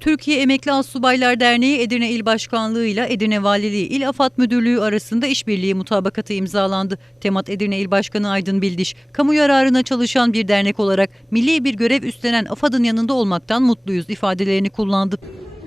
Türkiye Emekli Astsubaylar Derneği Edirne İl Başkanlığı ile Edirne Valiliği İl Afat Müdürlüğü arasında işbirliği mutabakatı imzalandı. Temat Edirne İl Başkanı Aydın Bildiş, kamu yararına çalışan bir dernek olarak milli bir görev üstlenen AFAD'ın yanında olmaktan mutluyuz ifadelerini kullandı.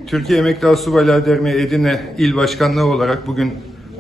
Türkiye Emekli Astsubaylar Derneği Edirne İl Başkanlığı olarak bugün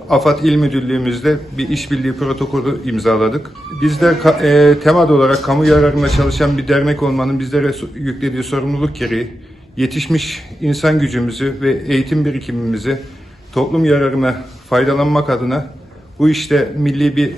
AFAD İl Müdürlüğümüzde bir işbirliği protokolü imzaladık. Biz de ka- e, temad olarak kamu yararına çalışan bir dernek olmanın bizlere yüklediği sorumluluk gereği yetişmiş insan gücümüzü ve eğitim birikimimizi toplum yararına faydalanmak adına bu işte milli bir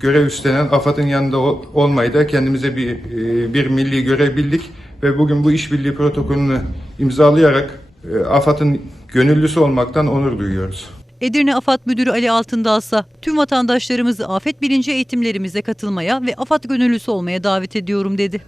görev üstlenen AFAD'ın yanında ol- olmayı da kendimize bir, e, bir milli görev bildik ve bugün bu işbirliği protokolünü imzalayarak e, AFAD'ın gönüllüsü olmaktan onur duyuyoruz. Edirne AFAD Müdürü Ali Altındağ ise tüm vatandaşlarımızı afet bilinci eğitimlerimize katılmaya ve AFAD gönüllüsü olmaya davet ediyorum dedi.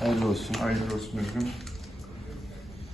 Hayırlı olsun. Hayırlı olsun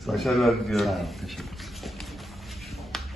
Başarılar diliyorum. Sağ olun, teşekkür